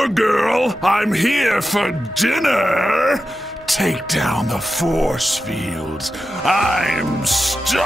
sure, girl. I'm here for dinner. Take down the force fields. I'm starving.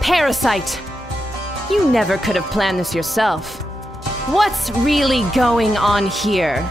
Parasite! You never could have planned this yourself. What's really going on here?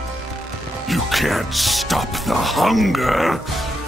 You can't stop the hunger.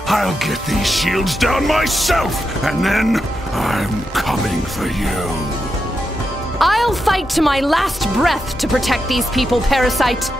I'll get these shields down myself, and then I'm coming for you. Fight to my last breath to protect these people, Parasite!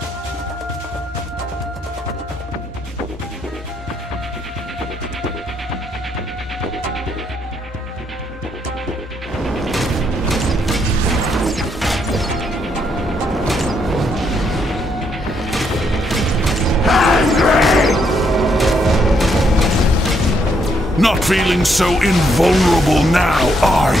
Not feeling so invulnerable now, are you?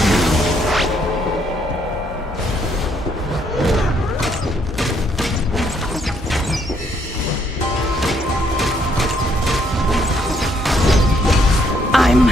I'm.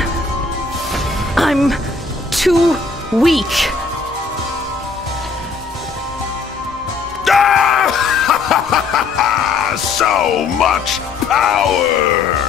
I'm too weak. So much power!